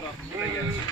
taraf. Buraya gelsin.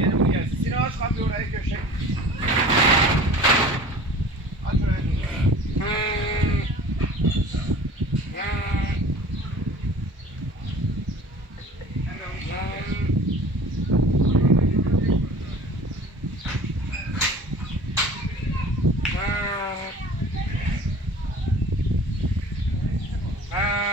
Yeni bu gelsin. Sinan aç kapıyı oraya köşe. Aç oraya.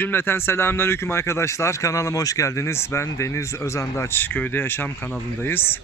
Cümleten selamünaleyküm arkadaşlar. Kanalıma hoş geldiniz. Ben Deniz Özandaç. Köyde Yaşam kanalındayız.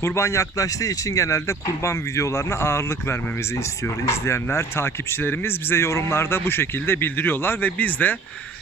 Kurban yaklaştığı için genelde kurban videolarına ağırlık vermemizi istiyor izleyenler, takipçilerimiz bize yorumlarda bu şekilde bildiriyorlar ve biz de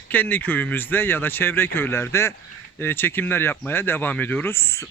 kendi köyümüzde ya da çevre köylerde e, çekimler yapmaya devam ediyoruz.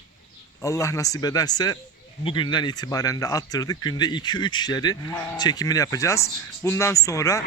Allah nasip ederse bugünden itibaren de attırdık. Günde 2-3 yeri çekimini yapacağız. Bundan sonra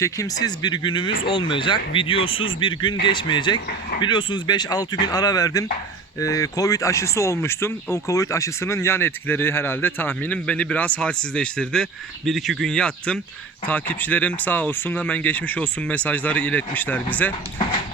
çekimsiz bir günümüz olmayacak. Videosuz bir gün geçmeyecek. Biliyorsunuz 5-6 gün ara verdim. Ee, Covid aşısı olmuştum. O Covid aşısının yan etkileri herhalde tahminim beni biraz halsizleştirdi. 1-2 gün yattım. Takipçilerim sağ olsun hemen geçmiş olsun mesajları iletmişler bize.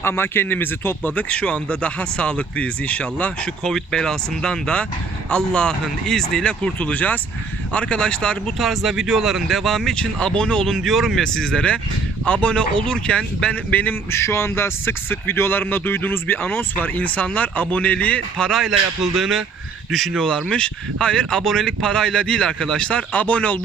Ama kendimizi topladık. Şu anda daha sağlıklıyız inşallah. Şu Covid belasından da Allah'ın izniyle kurtulacağız. Arkadaşlar bu tarzda videoların devamı için abone olun diyorum ya sizlere. Abone olurken ben benim şu anda sık sık videolarımda duyduğunuz bir anons var. İnsanlar aboneliği parayla yapıldığını düşünüyorlarmış. Hayır abonelik parayla değil arkadaşlar. Abone ol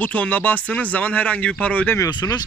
butonuna bastığınız zaman herhangi bir para ödemiyorsunuz.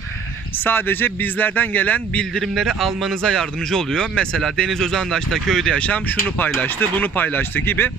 Sadece bizlerden gelen bildirimleri almanıza yardımcı oluyor. Mesela Deniz Özandaş'ta köyde yaşam şunu paylaştı, bunu paylaştı gibi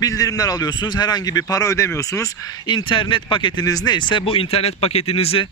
bildirimler alıyorsunuz. Herhangi bir para ödemiyorsunuz. İnternet paketiniz neyse bu internet paketinizi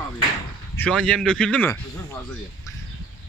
abi? şu an yem döküldü mü?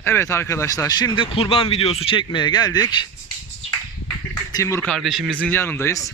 Evet arkadaşlar şimdi kurban videosu çekmeye geldik. Timur kardeşimizin yanındayız.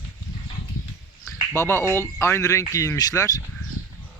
Baba oğul aynı renk giyinmişler.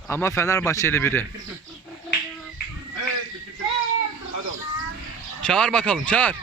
Ama Fenerbahçeli biri. Çağır bakalım çağır.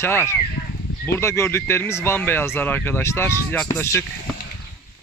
Çağır. Burada gördüklerimiz Van beyazlar arkadaşlar. Yaklaşık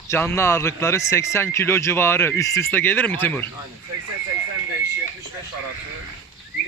canlı ağırlıkları 80 kilo civarı. Üst üste gelir mi Timur? Aynen. 80-85, 75 arası.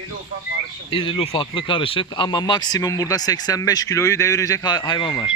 Birili ufak karışım. İrili ufaklı karışık ama maksimum burada 85 kiloyu devirecek hay- hayvan var.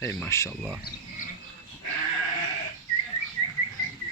Hey maşallah.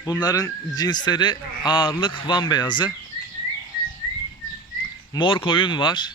Bunların cinsleri ağırlık van beyazı. Mor koyun var.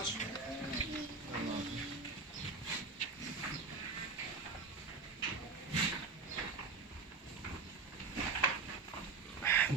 Aç.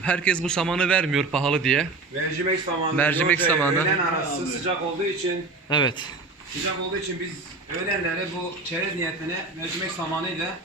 Herkes bu samanı vermiyor pahalı diye. Mercimek zamanı. Mercimek Yonca zamanı. Öğlen arası sıcak olduğu için Evet. sıcak olduğu için biz öğlenleri bu çerez niyetine mercimek zamanıyla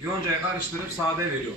yoncayı karıştırıp sade veriyor.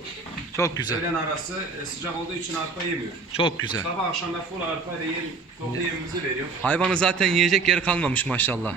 Çok güzel. Öğlen arası e, sıcak olduğu için arpa yemiyor. Çok güzel. Sabah akşam da full arpa ile yem, toplu yemimizi veriyor. Hayvanı zaten yiyecek yeri kalmamış maşallah.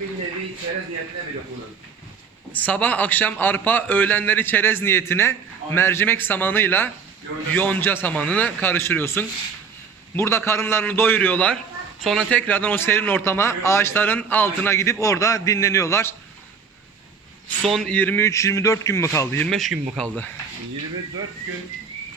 Bir nevi çerez niyetine veriyor bunu. Sabah akşam arpa, öğlenleri çerez niyetine mercimek samanıyla yonca samanını karıştırıyorsun. Burada karınlarını doyuruyorlar. Sonra tekrardan o serin ortama ağaçların altına gidip orada dinleniyorlar. Son 23-24 gün mü kaldı? 25 gün mü kaldı? 24 gün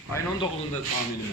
ayın 19'unda tahminim.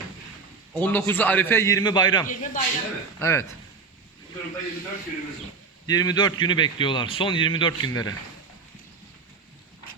19'u Arife 20 bayram. 20 bayram. Değil mi? Evet. Bu durumda 24 günümüz var. 24 günü bekliyorlar. Son 24 günleri.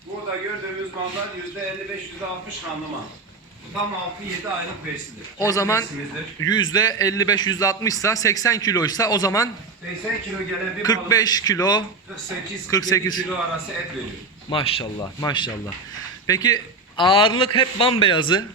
Burada gördüğümüz mallar %55-%60 randıman. Tam 6-7 aylık beslidir. O zaman Besimizdir. %55-%60 ise 80 kiloysa o zaman 80 kilo gelen bir 45 kilo 48, 48 kilo arası et veriyor. Maşallah maşallah. Peki ağırlık hep bambeyazı.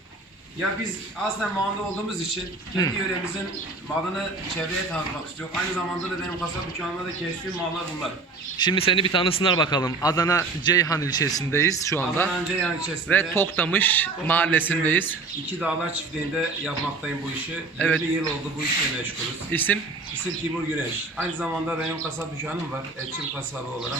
Ya biz aslen mağında olduğumuz için kendi yöremizin malını çevreye tanıtmak istiyoruz. Aynı zamanda da benim kasap dükkanında da kestiğim mallar bunlar. Şimdi seni bir tanısınlar bakalım. Adana Ceyhan ilçesindeyiz şu anda. Adana Ceyhan ilçesinde. Ve Toktamış mahallesindeyiz. İki Dağlar çiftliğinde yapmaktayım bu işi. Evet. 20 yıl oldu bu işle meşgulüz. İsim İsim Timur Güneş. Aynı zamanda benim kasap dükkanım var. Etçim kasabı olarak.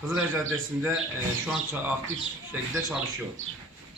Kızılay Caddesi'nde e, şu an aktif şekilde çalışıyor.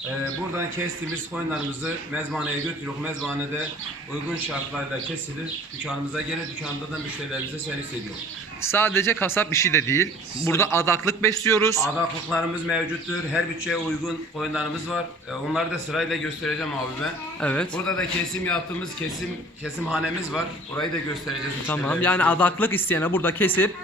E, buradan kestiğimiz koyunlarımızı mezbaneye götürüyoruz. Mezbanede uygun şartlarda kesilir. Dükkanımıza gelir. Dükkanda da müşterilerimize servis ediyor. Sadece kasap işi de değil. Burada adaklık besliyoruz. Adaklıklarımız mevcuttur. Her bütçeye uygun koyunlarımız var. E, onları da sırayla göstereceğim abime. Evet. Burada da kesim yaptığımız kesim kesimhanemiz var. Orayı da göstereceğiz. Tamam. müşterilerimize. Yani adaklık isteyene burada kesip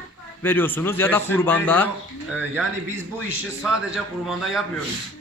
veriyorsunuz ya da kurbanda. yok. Ee, yani biz bu işi sadece kurbanda yapmıyoruz.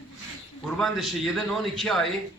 Kurban dışı yılın 12 ayı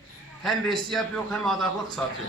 hem besi yapıyor hem adaklık satıyor.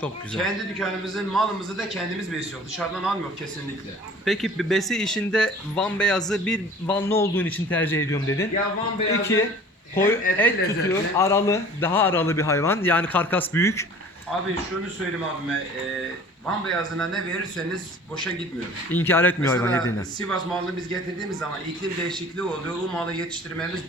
Çok güzel. Kendi dükkanımızın malımızı da kendimiz besliyor. Dışarıdan almıyor kesinlikle. Peki bir besi işinde Van beyazı bir Vanlı olduğun için tercih ediyorum dedin. Ya Van beyazı İki, koyu hem etli et lezzetli. tutuyor. Aralı, daha aralı bir hayvan. Yani karkas büyük. Abi şunu söyleyeyim abime. E, Van beyazına ne verirseniz boşa gitmiyor. İnkar etmiyor hayvan Mesela yediğini. Sivas malını biz getirdiğimiz zaman iklim değişikliği oluyor. O malı yetiştirmemiz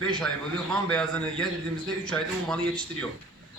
5 ay oluyor. Van beyazını getirdiğimizde 3 ayda o malı yetiştiriyor.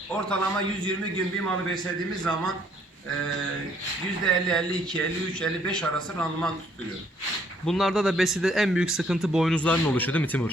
Ortalama 120 gün bir malı beslediğimiz zaman eee, %50, 52, 53, 55 arası randıman tutturuyor. Bunlarda da beside en büyük sıkıntı boynuzların oluşu değil mi Timur?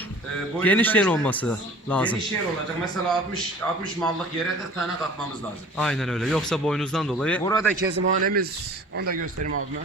Boyunca Geniş yer işte olması lazım. Geniş yer olacak. Mesela 60 60 mallık yere 40 tane katmamız lazım. Aynen öyle. Yoksa boynuzdan dolayı Burada kesimhanemiz, onu da göstereyim abime.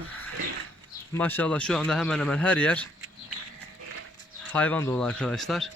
maşallah şu anda hemen hemen her yer hayvan dolu arkadaşlar.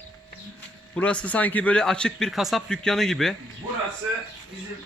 Burası sanki böyle açık bir kasap dükkanı gibi. Burası bizim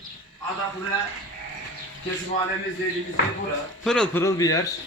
adaklıya kesimhanemiz dediğimiz yer bura. Pırıl pırıl bir yer.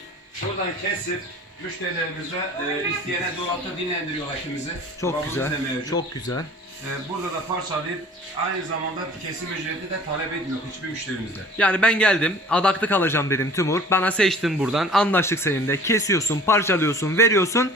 Buradan kesip müşterilerimize e, isteyene dolapta dinlendiriyor hakimizi. Çok güzel. mevcut. Çok güzel. E, burada da parçalayıp aynı zamanda kesim ücreti de talep etmiyor hiçbir müşterimizde. Yani ben geldim, adaklık alacağım dedim Timur. Bana seçtin buradan. Anlaştık seninle. Kesiyorsun, parçalıyorsun, veriyorsun.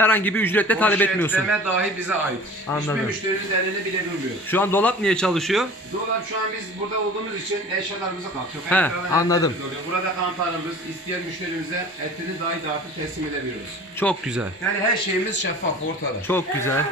Herhangi bir ücretle talep etmiyorsun. Poşetleme dahi bize ait. Anladım. Hiçbir müşterinin eline bile durmuyor. Şu an dolap niye çalışıyor? Dolap şu an biz burada olduğumuz için eşyalarımızı katıyor. He, Ekstradan anladım. etlerimiz oluyor. Burada kantarımız isteyen müşterimize etini dahi dağıtıp teslim edebiliyoruz. Çok güzel. Yani her şeyimiz şeffaf ortada. Çok güzel.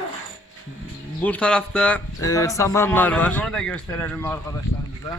Bu tarafta e, samanlar var. Onu da gösterelim arkadaşlarımıza.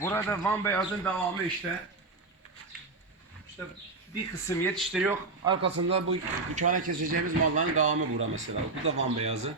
Burada Van Beyaz'ın devamı işte. İşte bir kısım yetiştiriyor. Arkasında bu uçağına keseceğimiz malların devamı bura mesela. Bu da Van Beyazı.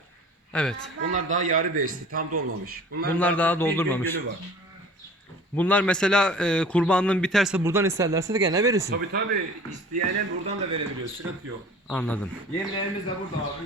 Evet. Bunlar daha yarı besli, tam dolmamış. Bunlar daha bir gün doldurmamış. günü var. Bunlar mesela e, kurbanlığın biterse buradan isterlerse de gene verirsin. Tabii tabii. İsteyene buradan da verebiliyor. Sıkıntı yok. Anladım. Yemlerimiz de burada abi.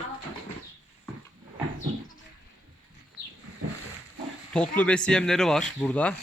Toklu besi yemleri var burada.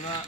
Burada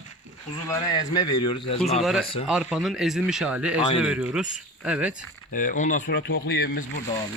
kuzulara ezme veriyoruz. Ezme Kuzulara arkası. arpanın ezilmiş hali ezme Aynen. veriyoruz. Evet. Ee, ondan sonra toklu yemimiz burada abi.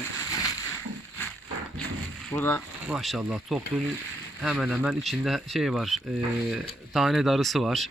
Burada Maşallah toklunun hemen hemen içinde şey var. e, tane darısı var.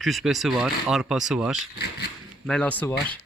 Küspesi var. Arpası var. Melası var.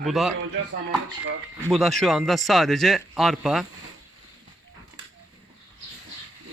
Bu da yonca samanı çıkar. bu da şu anda sadece arpa.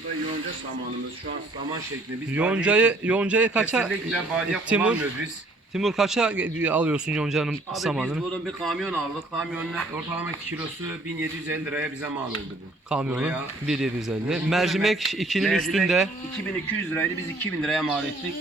Bu da yonca samanımız. Şu an saman şekli. Biz Yoncayı yoncayı kaça Kesinlikle balya Timur kullanmıyoruz biz. Timur kaça alıyorsun yoncanın Abi biz samanını? bunun bir kamyon aldık. Kamyonun ortalama kilosu 1750 liraya bize mal oldu bu. Kamyonu Buraya- 1750. Mercimek 2'nin Mercimek üstünde. 2200 liraydı. Biz 2000 liraya mal ettik.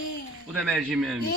Bu da mercimeğimiz.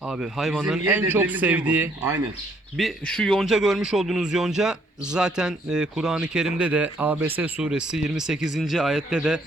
Abi hayvanın Bizim en çok bu. sevdiği Aynen. Bir şu yonca görmüş olduğunuz yonca zaten e, Kur'an-ı Kerim'de de ABS suresi 28. ayette de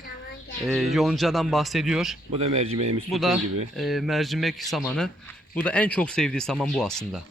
e, yoncadan bahsediyor. Bu da mercimeğimiz. Bu da gibi. e, mercimek samanı. Bu da en çok sevdiği saman bu aslında.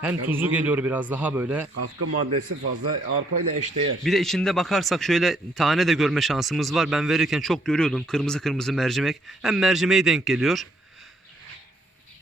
Hem tuzlu bunun- geliyor biraz daha böyle. Katkı maddesi fazla. Arpa ile eşdeğer. Bir de içinde bakarsak şöyle tane de görme şansımız var. Ben verirken çok görüyordum kırmızı kırmızı mercimek. Hem mercimeği denk geliyor.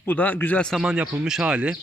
Bu da güzel saman yapılmış hali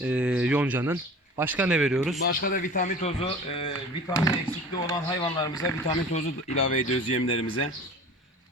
e, yoncanın. Başka ne veriyoruz? Başka da vitamin tozu, e, vitamin eksikliği olan hayvanlarımıza vitamin tozu ilave ediyoruz yemlerimize.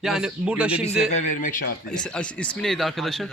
Yani Nasıl- burada bir şimdi sefer vermek şartıyla. is- is- ismi neydi arkadaşın?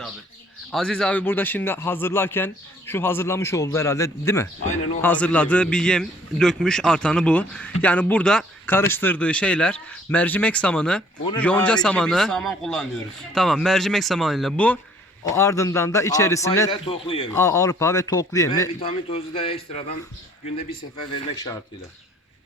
Aziz abi. burada şimdi hazırlarken şu hazırlamış oldu herhalde değil mi? Aynen o Hazırladığı bir yem dökmüş artanı bu. Yani burada karıştırdığı şeyler mercimek samanı, Bunun yonca samanı. saman kullanmıyoruz. Tamam mercimek samanıyla bu. O ardından da içerisine Arpa ile toklu yemi. a- arpa ve toklu Ve yemi. vitamin tozu da ekstradan günde bir sefer vermek şartıyla.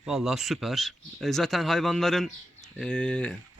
Vallahi süper. E, zaten hayvanların e,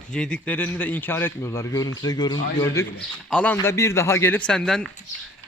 yediklerini de inkar etmiyorlar. Görüntüde görün, Aynen gördük. öyle. Alanda bir daha gelip senden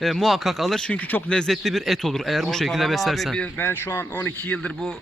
e, muhakkak alır çünkü çok lezzetli bir et olur eğer bu şekilde Ortalama beslersen. Abi bir- ben şu an 12 yıldır bu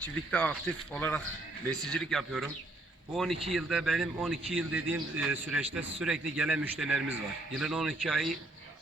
çiftlikte aktif olarak besicilik yapıyorum. Bu 12 yılda benim 12 yıl dediğim e, süreçte sürekli gelen müşterilerimiz var. Yılın 12 ayı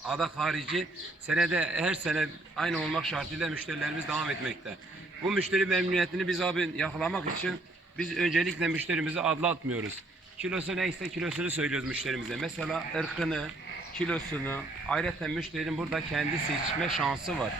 adak harici senede her sene aynı olmak şartıyla müşterilerimiz devam etmekte. Bu müşteri memnuniyetini biz abi yakalamak için biz öncelikle müşterimizi adlatmıyoruz. Kilosu neyse kilosunu söylüyoruz müşterimize. Mesela ırkını, kilosunu, ayrıca müşterinin burada kendi seçme şansı var.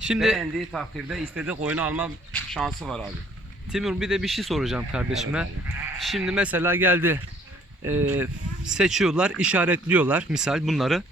Şimdi Beğendiği takdirde istediği koyunu alma şansı var abi. Timur bir de bir şey soracağım kardeşime. Şimdi mesela geldi e, seçiyorlar, işaretliyorlar misal bunları.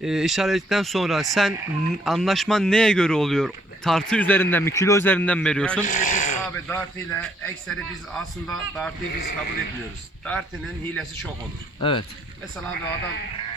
E, işaretledikten sonra sen anlaşman neye göre oluyor? Tartı üzerinden mi, kilo üzerinden mi veriyorsun? Ya şimdi biz abi Darty ile ekseri biz aslında Darty'yi biz kabul etmiyoruz. Darty'nin hilesi çok olur. Evet. Mesela abi adam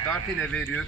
Darty ile veriyor.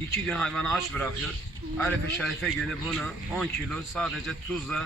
iki gün hayvanı aç bırakıyor. Arefe Şerife günü bunu 10 kilo sadece tuzla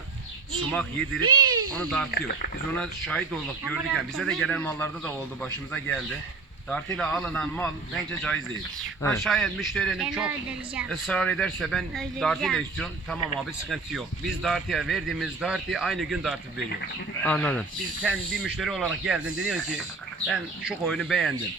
sumak yedirip onu dartıyor. Biz ona şahit olduk gördük yani bize de gelen mallarda da oldu başımıza geldi. Darty ile alınan mal bence caiz değil. Ha, Evet. şayet müşterinin Ben çok öldüreceğim. ısrar ederse ben Öldüreceğim. Darty ile istiyorum. Tamam abi sıkıntı yok. Biz Darty'ye verdiğimiz Darty aynı gün Darty veriyor. Anladım. Biz sen bir müşteri olarak geldin diyorsun ki ben şu oyunu beğendim.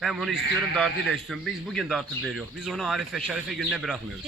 Ben bunu istiyorum Darty ile istiyorum. Biz bugün Darty veriyor. Biz onu Arife Şerife gününe bırakmıyoruz.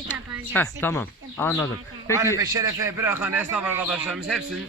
Heh, tamam. Anladım. Peki Arife Şerife bırakan esnaf arkadaşlarımız hepsinin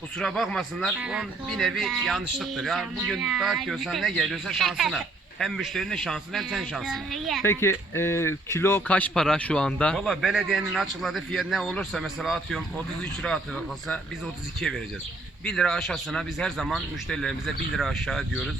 kusura bakmasınlar. Onun bir nevi yanlışlıktır. Yani bugün dartıyorsan ne geliyorsa şansına. Hem müşterinin şansına hem senin şansına. peki e, kilo kaç para şu anda? Valla belediyenin açıkladığı fiyat ne olursa mesela atıyorum 33 lira atılırsa biz 32'ye vereceğiz. 1 lira aşağısına biz her zaman müşterilerimize 1 lira aşağı diyoruz.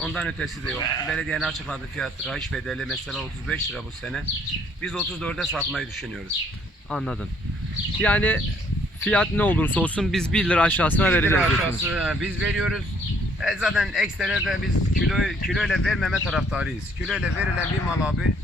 Ondan ötesi de yok. Belediyenin açıkladığı fiyat rahiç bedeli mesela 35 lira bu sene. Biz 34'e satmayı düşünüyoruz. Anladım. Yani fiyat ne olursa olsun biz 1 lira aşağısına 1 vereceğiz lira diyorsunuz. aşağısı biz veriyoruz. E zaten ekstra de biz kilo kiloyla vermeme taraftarıyız. Kiloyla verilen bir mal abi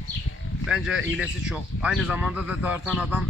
bence hilesi çok. Aynı zamanda da dartan adam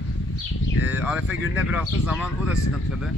e, Arefe gününe bıraktığı zaman o da sıkıntılı.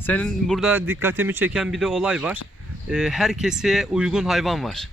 Senin burada dikkatimi çeken bir de olay var. Ee, her keseye uygun hayvan var.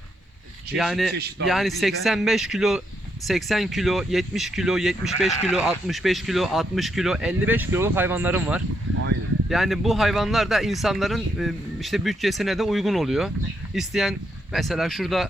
Çeşit yani çeşit abi. yani Bizde 85 kilo 80 kilo, 70 kilo, 75 kilo, 65 kilo, 60 kilo, 55 kiloluk hayvanlarım var. Aynen. Yani bu hayvanlar da insanların e, işte bütçesine de uygun oluyor. İsteyen mesela şurada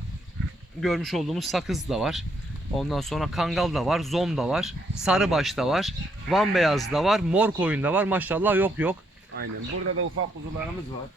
görmüş olduğumuz sakız da var. Ondan sonra kangal da var, zom da var, sarıbaş da var, van beyaz da var, mor koyun da var. Maşallah yok yok. Aynen. Burada da ufak kuzularımız var.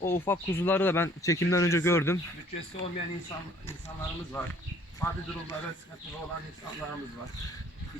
O ufak kuzuları da ben çekimden önce gördüm. Bütçesi olmayan insan insanlarımız var. Maddi durumları sıkıntılı olan insanlarımız var.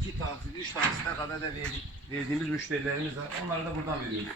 İki tahsil, üç tahsiline kadar da verdi- verdiğimiz müşterilerimiz var. Onları da buradan veriyoruz.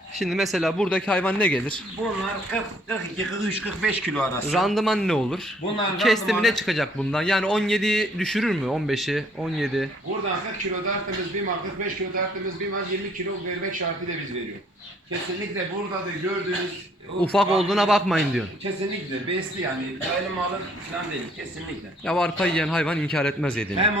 Şimdi mesela buradaki hayvan ne gelir? Bunlar 40, 42, 43, 45 kilo arası. Randıman ne olur? Bunların Kestimi randımanı- ne çıkacak bundan? Yani 17'yi düşürür mü? 15'i, 17. Buradan 40 kilo dartımız bir mal, 45 kilo dartımız bir mal, 20 kilo vermek şartıyla biz veriyor. Kesinlikle burada da gördüğünüz... Ufak olduğuna bakmayın diyor. Kesinlikle besli yani. Yaylı malın falan değil. Kesinlikle. Ya arpa yiyen hayvan inkar etmez yediğini. Hem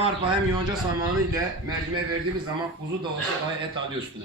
arpa hem yonca samanı ile mercimeğe verdiğimiz zaman kuzu da olsa daha et alıyor üstüne.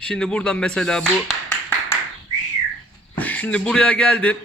Şimdi buradan mesela bu Şimdi buraya geldim.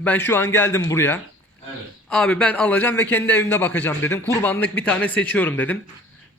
Ben şu an geldim buraya. Evet. Abi ben alacağım ve kendi evimde bakacağım dedim. Kurbanlık bir tane seçiyorum dedim.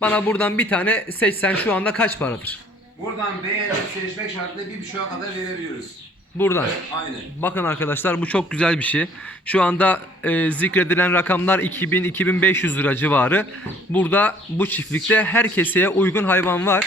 Bana buradan bir tane seçsen şu anda kaç paradır? Buradan beğenip seçmek şartıyla bir buçuğa kadar verebiliyoruz. Buradan. Aynen. Bakın arkadaşlar bu çok güzel bir şey. Şu anda e, zikredilen rakamlar 2000-2500 lira civarı. Burada bu çiftlikte her keseye uygun hayvan var.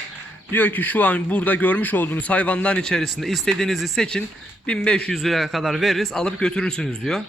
Diyor ki şu an burada görmüş olduğunuz hayvanların içerisinde istediğinizi seçin. 1500 liraya kadar veririz alıp götürürsünüz diyor.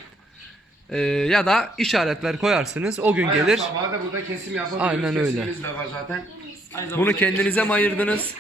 E, ya da işaretler koyarsınız o gün Bayağı gelir. Sabahı da burada kesim yapabiliyoruz. Aynen öyle. Kesimimiz de var zaten. Aynı zamanda Bunu kendinize mi ayırdınız?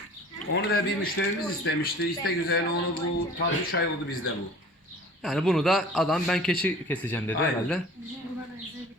Onu da bir müşterimiz istemişti. İstek üzerine onu bu tam 3 ay oldu bizde bu. Yani bunu da adam ben keçi keseceğim dedi Aynen. herhalde.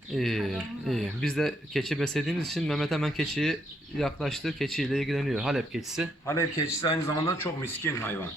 İyi, iyi. Biz de keçi beslediğimiz için Mehmet hemen keçiyi yaklaştı. Keçiyle ilgileniyor. Halep keçisi. Halep keçisi aynı zamanda çok miskin hayvan.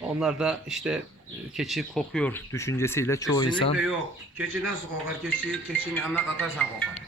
Onlar da işte e, keçi kokuyor düşüncesiyle çoğu Kesinlikle insan. yok. Keçi nasıl kokar? Keçi, keçinin yanına katarsan kokar.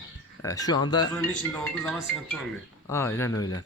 Evet, şu anda Suyun içinde olduğu zaman sıkıntı olmuyor. aynen öyle.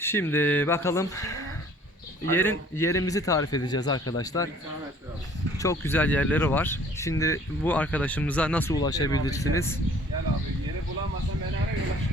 Şimdi bakalım yerin yerimizi tarif edeceğiz arkadaşlar. Çok güzel yerleri var. Şimdi bu arkadaşımıza nasıl ulaşabilirsiniz?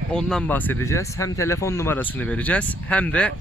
Ondan bahsedeceğiz. Hem telefon numarasını vereceğiz hem de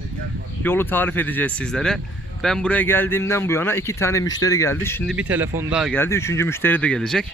yolu tarif edeceğiz sizlere. Ben buraya geldiğimden bu yana iki tane müşteri geldi. Şimdi bir telefon daha geldi. Üçüncü müşteri de gelecek.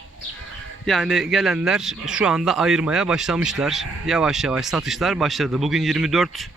Yani gelenler şu anda ayırmaya başlamışlar. Yavaş yavaş satışlar başladı. Bugün 24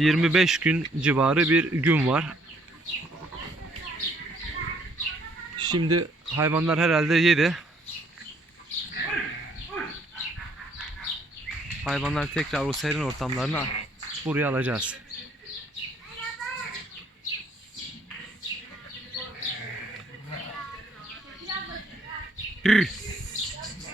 25 gün civarı bir gün var. Şimdi hayvanlar herhalde yedi. Hayvanlar tekrar o serin ortamlarına buraya alacağız.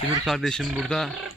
Timur kardeşim burada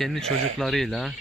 kendi çocuklarıyla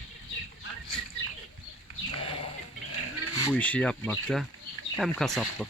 bu işi yapmakta. Hem kasaplık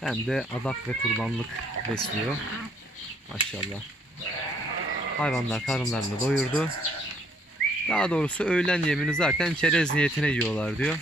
hem de adak ve kurbanlık besliyor. Maşallah. Hayvanlar karınlarını doyurdu. Daha doğrusu öğlen yemini zaten çerez niyetine yiyorlar diyor.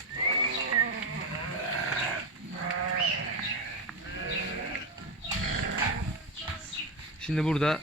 Şimdi burada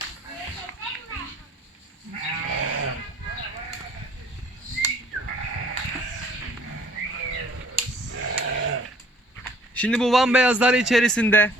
Şimdi bu Van beyazları içerisinde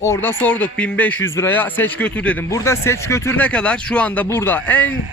orada sorduk 1500 liraya seç götür dedim. Burada seç götür ne kadar? Şu anda burada en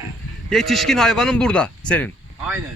yetişkin hayvanın burada senin. Aynen.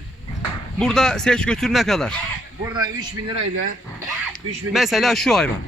Burada seç götür ne kadar? Burada 3000 lirayla 3000 Mesela şu hayvan.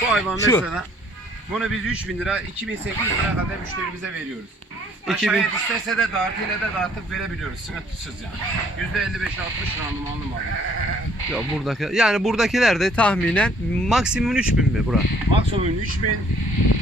şu hayvan şu. mesela bunu biz 3000 lira 2800 lira kadar müşterimize veriyoruz. 2000 Aşağıya istese de dartıyla da dartıp verebiliyoruz. Sıkıntısız yani. %55-60 randımanlı mal. Ya buradaki yani buradakiler de tahminen maksimum 3000 mi bura? Maksimum 3000.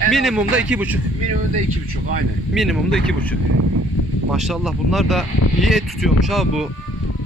en Minimumda 2,5. alt- Minimumda 2,5 aynen. Minimumda 2,5. Maşallah bunlar da iyi et tutuyormuş abi bu.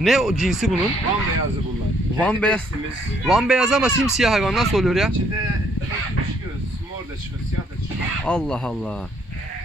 Ne o cinsi bunun? Van beyazı bunlar. Van Kendi beyaz. beslimiz. Van beyaz ama simsiyah hayvan nasıl oluyor ya? İçinde renkli çıkıyor. Mor da çıkıyor, siyah da çıkıyor. Allah Allah.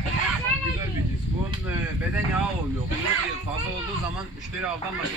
Çok güzel bir cins. Bunun e, beden yağı olmuyor. Kuyruk fazla olduğu zaman müşteri aldanmasın.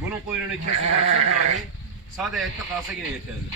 Bunun kuyruğunu kesip dahi sade etli kalsa yine yeterli.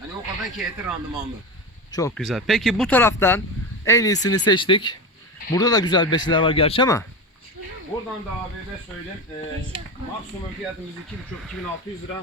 Hani o kadar ki eti randımanlı. Çok güzel. Peki bu taraftan en iyisini seçtik. Burada da güzel besiler var gerçi ama. Buradan da abi ben söyleyeyim. E, maksimum fiyatımız 2,5-2600 lira.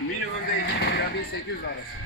Minimum da 2000 lira 1800 arası.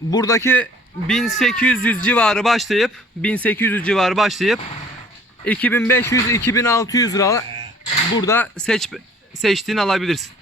Buradaki 1800 civarı başlayıp 1800 civarı başlayıp 2500-2600 lira burada seç seçtiğini alabilirsin.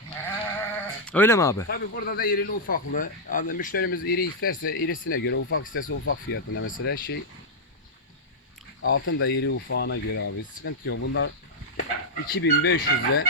Öyle mi abi? Tabii burada da irili ufaklı. Yani müşterimiz iri isterse irisine göre, ufak isterse ufak fiyatına mesela şey altın da iri ufağına göre abi. Sıkıntı yok. Bunlar 2500 ile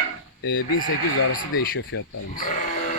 e, 1800 arası değişiyor fiyatlarımız.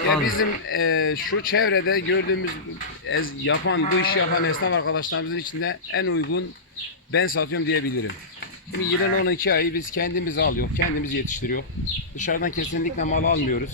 Ya Anladım. bizim e, şu çevrede gördüğümüz ez, yapan bu işi yapan esnaf arkadaşlarımızın içinde en uygun ben satıyorum diyebilirim. Şimdi yılın 12 ayı biz kendimiz alıyor, kendimiz yetiştiriyor. Dışarıdan kesinlikle mal almıyoruz.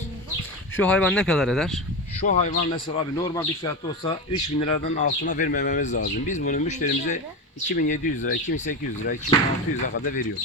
Şu hayvan ne kadar eder? Şu hayvan mesela abi normal bir fiyatta olsa 3000 liradan altına vermememiz lazım. Biz bunu müşterimize 2700 lira, 2800 lira, 2600 lira kadar veriyor.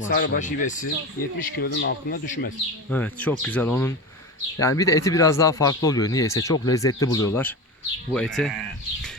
Sarıbaş ivesi 70 kilodan altına düşmez. Evet çok güzel onun. Yani bir de eti biraz daha farklı oluyor niyeyse. Çok lezzetli buluyorlar bu eti.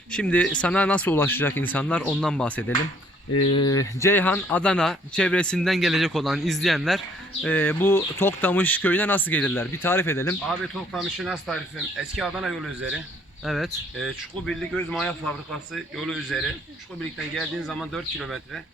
Şimdi sana nasıl ulaşacak insanlar ondan bahsedelim. Ee, Ceyhan, Adana çevresinden gelecek olan izleyenler e, bu Toktamış köyüne nasıl gelirler? Bir tarif edelim. Abi Toktamış'ı nasıl tarifim? Eski Adana yolu üzeri. Evet. E, Çukurbirlik Göz Maya Fabrikası yolu üzeri. Çukurbirlik'ten geldiğin zaman 4 kilometre.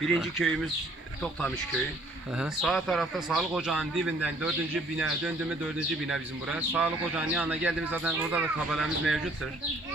Birinci köyümüz Toktamış köyü. Aha. Sağ tarafta Sağlık Ocağı'nın dibinden dördüncü bina, döndüğümde dördüncü bina bizim buraya. Sağlık Ocağı'nın yanına geldiğimiz zaten orada da tabelamız mevcuttur.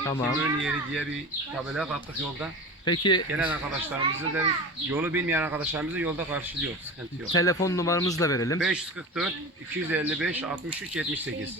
Tamam. Timur'un yeri diye bir tabela kattık yolda. Peki Gelen arkadaşlarımızı da yolu bilmeyen arkadaşlarımızı yolda karşılıyor. Sıkıntı yok. telefon numaramızı da verelim. 544 255 63 78.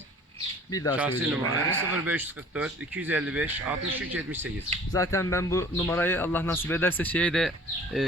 Bir daha Şahsi söyleyeyim. numaraları 0544 255 63 78. Zaten ben bu numarayı Allah nasip ederse şeye de e,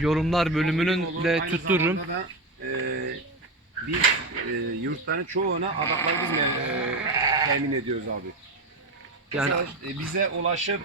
yorumlar bölümünün de Aynı tuttururum. zamanda Da, e, biz e, yurtların çoğuna adakları biz me- e, temin ediyoruz abi. Yani Mesela, e, bize ulaşıp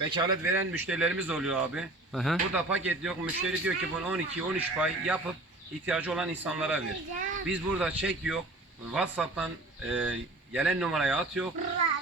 vekalet veren müşterilerimiz oluyor abi. Aha. Burada paket yok. Müşteri diyor ki bunu 12-13 pay yapıp ihtiyacı olan insanlara ver. Biz burada çek yok. WhatsApp'tan e, gelen numaraya atıyor.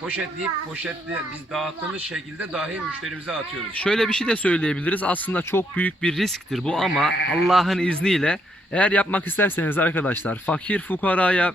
Poşetleyip poşetle biz dağıttığımız şekilde dahi müşterimize atıyoruz. Şöyle bir şey de söyleyebiliriz. Aslında çok büyük bir risktir bu ama Allah'ın izniyle eğer yapmak isterseniz arkadaşlar fakir fukaraya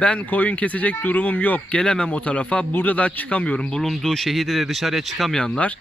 ben koyun kesecek durumum yok gelemem o tarafa burada da çıkamıyorum bulunduğu şehirde de dışarıya çıkamayanlar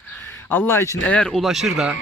Allah için eğer ulaşır da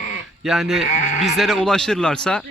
yani bizlere ulaşırlarsa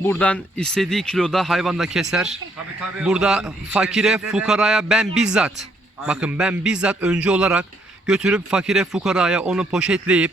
buradan istediği kiloda hayvanda keser Tabii, tabii, Burada onun fakire, içerisinde de- fukaraya ben bizzat bakın ben bizzat öncü olarak götürüp fakire, fukaraya onu poşetleyip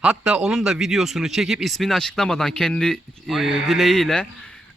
hatta onun da videosunu çekip ismini açıklamadan kendi e, dileğiyle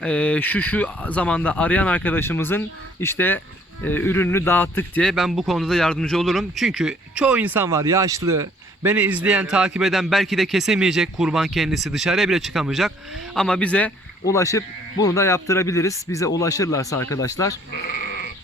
e, şu şu zamanda arayan arkadaşımızın işte e, ürününü dağıttık diye ben bu konuda yardımcı olurum. Çünkü çoğu insan var yaşlı beni izleyen, takip eden belki de kesemeyecek kurban kendisi dışarıya bile çıkamayacak. Ama bize ulaşıp bunu da yaptırabiliriz. Bize ulaşırlarsa arkadaşlar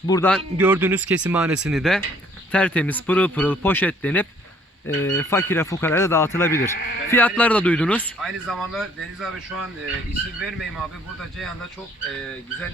Buradan gördüğünüz kesimhanesini de tertemiz pırıl pırıl poşetlenip e, fakire fukaraya da dağıtılabilir. Fiyatları da duydunuz. Aynı zamanda Deniz abi şu an e, isim vermeyeyim abi. Burada Ceyhan'da çok e, güzel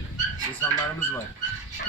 insanlarımız var.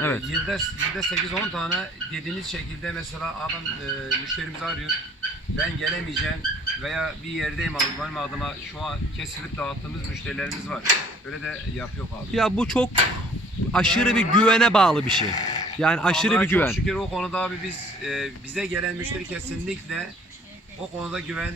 Evet. E, yılda, yılda 8-10 tane dediğiniz şekilde mesela adam e, müşterimiz arıyor. Ben gelemeyeceğim veya bir yerdeyim abi benim adıma şu an kesilip dağıttığımız müşterilerimiz var. Öyle de yapıyor abi. Ya bu çok aşırı bir güvene bağlı bir şey. Yani aşırı Allah'a bir güven. Çok şükür o konuda abi biz e, bize gelen müşteri kesinlikle o konuda güven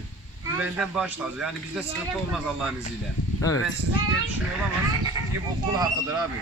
güvenden başladı. Yani bizde sıkıntı olmaz Allah'ın izniyle. Evet. Güvensizlik diye bir şey olamaz. Ki bu kul hakkıdır abi.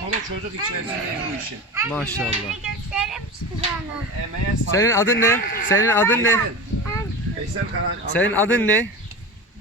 Çoluk çocuk içerisinde bu işin. Maşallah. Gösterir misin bana? Emeğe. Senin adın ne? Senin adın ne? Veysel. Karan. Senin adın ne?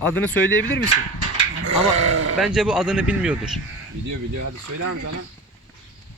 Adını söyleyebilir misin? Ama bence bu adını bilmiyordur. Biliyor biliyor. Hadi söyle abi canım.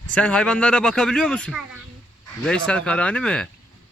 Sen hayvanlara bakabiliyor musun? Veysel Karani mi?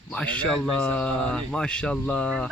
Maşallah. Bak, maşallah.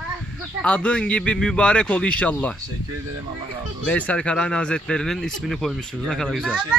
Adın gibi mübarek ol inşallah. Teşekkür ederim Allah razı olsun. Veysel Karani Hazretlerinin ismini koymuşsunuz. Ne kadar güzel. Şey,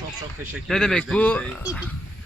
çok çok teşekkür Ne demek ediyoruz bu? Deniz Bey.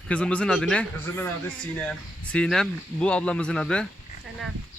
Kızımızın adı ne? Kızımın adı Sinem. Sinem. Bu ablamızın adı?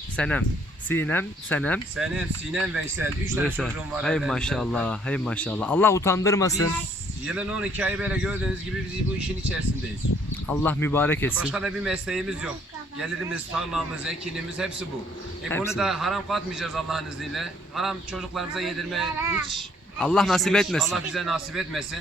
Senem. Sinem, Senem. Senem, Sinem, Veysel. Üç tane Veysel. çocuğum var. Hey evlerimden. maşallah, hey maşallah. Allah utandırmasın. Biz yılın 12 ayı böyle gördüğünüz gibi biz bu işin içerisindeyiz. Allah mübarek etsin. Başka da bir mesleğimiz yok. Gelirimiz, tarlamız, ekinimiz hepsi bu. E Hepsi bunu da haram katmayacağız Allah'ın izniyle. Haram çocuklarımıza yedirme hiç Allah hiç nasip iş etmesin. Allah bize nasip etmesin.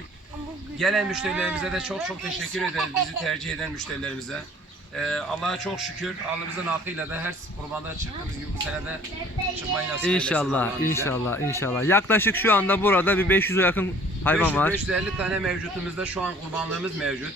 Gelen müşterilerimize de çok çok teşekkür ederiz. Bizi tercih eden müşterilerimize. Ee, Allah'a çok şükür alnımızın hakkıyla da her kurbanda çıktığımız gibi bu sene de çıkmayı nasip eylesin İnşallah, Allah'ım bize. inşallah, inşallah. Yaklaşık şu anda burada bir 500'e yakın hayvan 500, var. 550 tane mevcutumuzda şu an kurbanlığımız mevcut.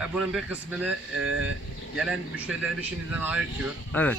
E, bunun bir kısmını e, gelen müşterilerimiz şimdiden ayırtıyor. Evet.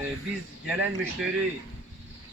E, biz gelen müşteri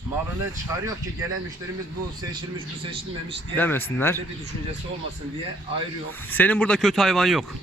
malını çıkarıyor ki gelen müşterimiz bu seçilmiş bu seçilmemiş diye Demesinler. öyle bir düşüncesi olmasın diye ayırıyor. Senin burada kötü hayvan yok.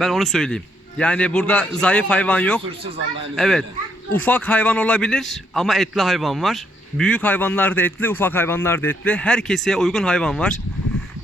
Ben onu söyleyeyim. Yani burada zayıf hayvan yok. Evet. Ufak hayvan olabilir ama etli hayvan var. Büyük hayvanlar da etli, ufak hayvanlar da etli. Her keseye uygun hayvan var.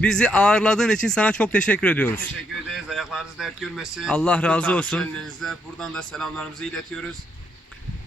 Bizi ağırladığın için sana çok teşekkür ediyoruz. Teşekkür ederiz. Ayaklarınız dert görmesin. Allah razı olsun. Buradan da selamlarımızı iletiyoruz.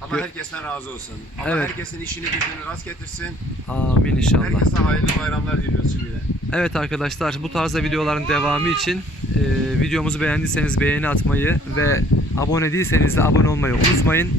Allah herkesten razı olsun. Allah Evet. herkesin işini gücünü rast getirsin. Amin inşallah. Herkese hayırlı bayramlar diliyoruz şimdiden. Evet arkadaşlar bu tarzda videoların devamı için e, videomuzu beğendiyseniz beğeni atmayı ve abone değilseniz de abone olmayı unutmayın.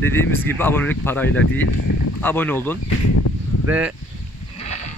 Dediğimiz gibi abonelik parayla değil. Abone olun ve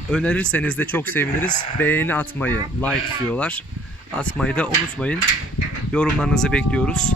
önerirseniz de çok seviniriz. Beğeni atmayı, like diyorlar. Atmayı da unutmayın. Yorumlarınızı bekliyoruz.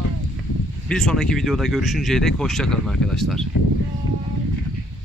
Bir sonraki videoda görüşünceye dek hoşça kalın arkadaşlar.